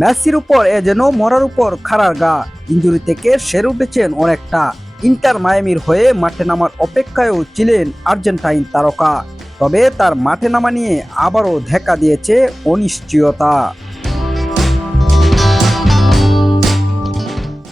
মেসির উপর এ যেন মরার উপর খাড়ার গা। ইঞ্জুরি থেকে সেরে উঠেছেন অনেকটা। ইন্টার মায়ামির হয়ে মাঠে নামার অপেক্ষায়ও ছিলেন আর্জেন্টাইন তারকা। তবে তার মাঠে নামা নিয়ে আবারও দেখা দিয়েছে অনিশ্চয়তা।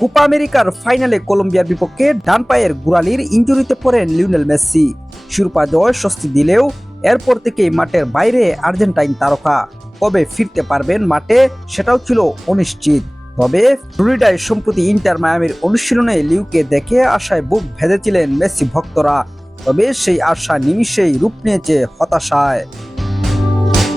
কোপা আমেরিকার ফাইনালে কলম্বিয়ার বিপক্ষে ডান পায়ের গুড়ালির ইঞ্জুরিতে পড়েন লিওনেল মেসি। শিরোপা জয় স্বস্তি দিলেও এরপর থেকেই মাঠের বাইরে আর্জেন্টাইন তারকা। কবে ফিরতে পারবেন মাঠে সেটাও ছিল অনিশ্চিত। তবে ফ্লোরিডায় সম্প্রতি ইন্টার মায়ামির অনুশীলনে লিউকে দেখে আশায় বুক ভেজেছিলেন মেসি ভক্তরা। তবে সেই আশা নিমিষেই রূপ নিয়েছে হতাশায়।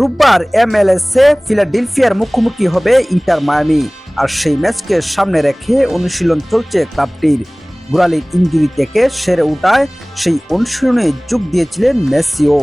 রোববার এমএলএসে ফিলাডেলফিয়ার মুখোমুখি হবে ইন্টার মায়ামি। আর সেই ম্যাচকে সামনে রেখে অনুশীলন চলছে ক্লাবটির। গুরালির ইঞ্জুরি থেকে সেরে উঠায় সেই অনুশীলনে যোগ দিয়েছিলেন মেসিও।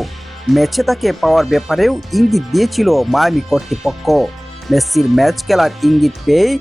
ম্যাচে তাকে পাওয়ার ব্যাপারেও ইঙ্গিত দিয়েছিল মায়ামি কর্তৃপক্ষ। মেসির ম্যাচ খেলার ইঙ্গিত পেয়েই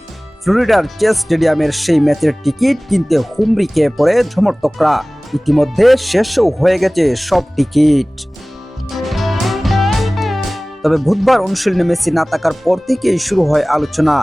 ফ্লোরিডার চেস স্টেডিয়ামের সেই ম্যাচের টিকিট কিনতে হুমড়ি খেয়ে পড়ে সমর্থকরা। ইতিমধ্যে শেষও হয়ে গেছে সব টিকিট। তবে বুধবার অনুশীলনে মেসি না থাকার পর থেকেই শুরু হয় আলোচনা।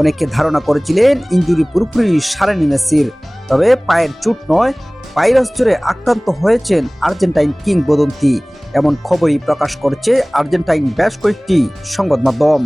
অনেকে ধারণা করেছিলেন ইঞ্জুরি পুরোপুরি সারেনি মেসির। তবে পায়ের চোট নয়, ভাইরাস জুড়ে আক্রান্ত হয়েছেন আর্জেন্টাইন কিংবদন্তি। এমন খবরই প্রকাশ করেছে আর্জেন্টাইন বেশ কয়েকটি সংবাদ মাধ্যম।